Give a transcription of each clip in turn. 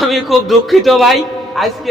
আমি খুব দুঃখিত ভাই আজকে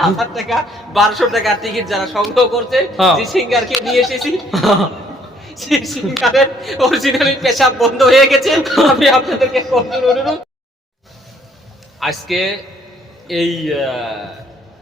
হাজার টাকা বারোশো টাকার টিকিট যারা সংগ্রহ করছে হ্যাঁ। সিঙ্গারকে নিয়ে এসেছি সিঙ্গারের অরিজিনালি পেশাব বন্ধ হয়ে গেছে আমি আপনাদেরকে অনুরোধ আজকে এই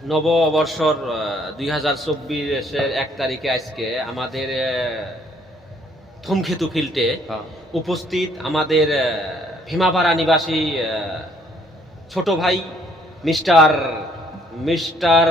নববর্ষর দুই হাজার চব্বিশের এক তারিখে আজকে আমাদের ধূমকেতু ফিল্ডে হ্যাঁ। উপস্থিত আমাদের ভীমাপাড়া নিবাসী আহ, ছোট ভাই mister mister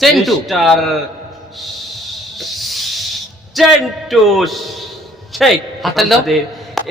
Sentu. Mister Sheikh হাততালি দাও।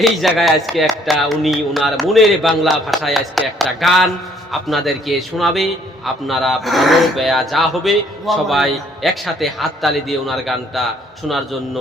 এই জায়গায় আজকে একটা উনি ওনার মনের বাংলা ভাষায় আজকে একটা গান আপনাদেরকে শোনাবে আপনারা ভালো বেয়া যা হবে সবাই একসাথে হাততালি দিয়ে ওনার গানটা শোনার জন্য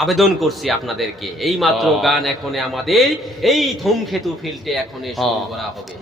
আবেদন করছি আপনাদেরকে। এই মাত্র গান এখন আমাদের এই ধূমকেতু ফিল্ডে এখন শুরু করা হবে।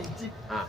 হ্যাঁ।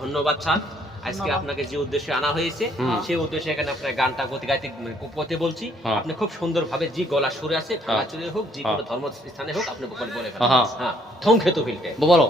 ধন্যবাদ স্যার। আজকে আপনাকে যে উদ্দেশ্যে আনা হয়েছে সেই উদ্দেশ্যে এখানে আপনার গানটা গতি গাইতে পথে বলছি হ্যাঁ। আপনি খুব সুন্দরভাবে যে গলা সুরে আছে ভাঙাচুরে হোক যে কোনো হ্যাঁ। ধর্ম স্থানে হোক আপনি বলে বলে ফেলেন। হ্যাঁ। হ্যাঁ। ধূমকেতু ফিল্ডে। বলো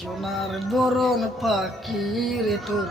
সোনার বরণ পাখি রে তোর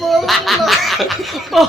বরণ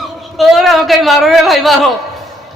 ওরে আমাকে মারো রে ভাই মারো।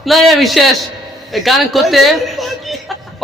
না আমি শেষ গান করতে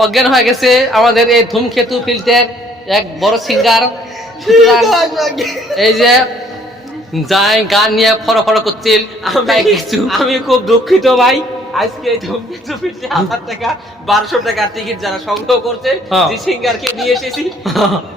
অজ্ঞান হয়ে গেছে। আমাদের এই ধূমকেতু ফিল্টের এক বড় সিঙ্গার সুতরাং এই যে যাই গান নিয়ে ফড়ো ফড়ো করছিল। আমি কিছু আমি খুব দুঃখিত ভাই। আজকে এই ধূমকেতু ফিল্ডে হাজার টাকা বারোশো টাকার টিকিট যারা সংগ্রহ করছে হ্যাঁ। যে সিঙ্গারকে নিয়ে এসেছি।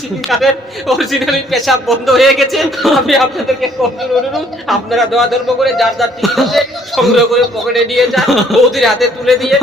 সিঙ্গারের অরিজিনালি পেশাব বন্ধ হয়ে গেছে। আমি আপনাদেরকে কঠিন অনুরোধ আপনারা দোয়া ধর্ম করে যার যার টিকিট আছে সংগ্রহ করে পকেটে নিয়ে যান বৌদির হাতে তুলে দিয়ে।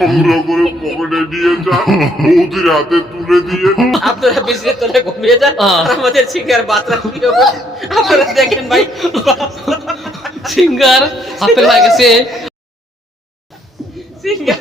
সংগ্রহ করে পকেটে নিয়ে যান বৌদির হাতে তুলে দিয়ে। আপনারা বিজনেস তোলে ঘুমিয়ে যান। আমাদের সিঙ্গার বাতরা আপনারা দেখেন ভাই। সিঙ্গার হাফেল হয়ে গেছে সিঙ্গার।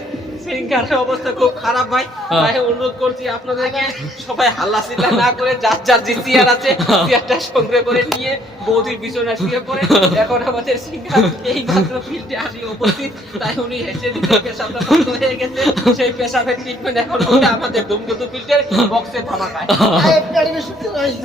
সিঙ্গারের অবস্থা খুব খারাপ ভাই হ্যাঁ। তাই অনুরোধ করছি আপনাদেরকে সবাই হাল্লা চিল্লা না করে যার যার যে চেয়ার আছে হ্যাঁ। চেয়ারটা সংগ্রহ করে নিয়ে বৌদির বিছানা শুয়ে পড়ে এখন আমাদের সিঙ্গার এই মাত্র ফিল্ডে আসি উপস্থিত তাই উনি হেসে দিতে পেশাবটা বন্ধ হয়ে গেছে সেই পেশাবের ট্রিটমেন্ট এখন হবে আমাদের ধূমকেতু ফিল্ডের বক্সে ধামাকায় আয় প্যারি में सुनते रही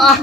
आह,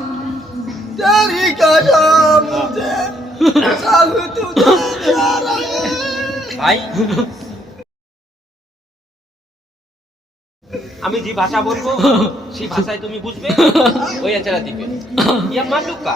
तेरी कसम मुझे सब तुझे जा আমি যে ভাষা বলব সেই ভাষায় তুমি বুঝবে ওই আচারা দিবে। ইয়া মালুকা।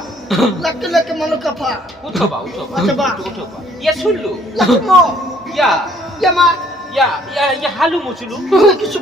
লাকে লাকে মালুকা ফা উঠো বা। উঠো আচ্ছা। বা উঠো বা ইয়া শুনলু লাকমো ইয়া। ইয়া মা। কিছু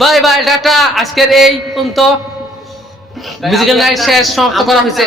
বাই বাই ডাটা আজকের এই পর্যন্ত মিউজিক্যাল শেষ সমাপ্ত করা হয়েছে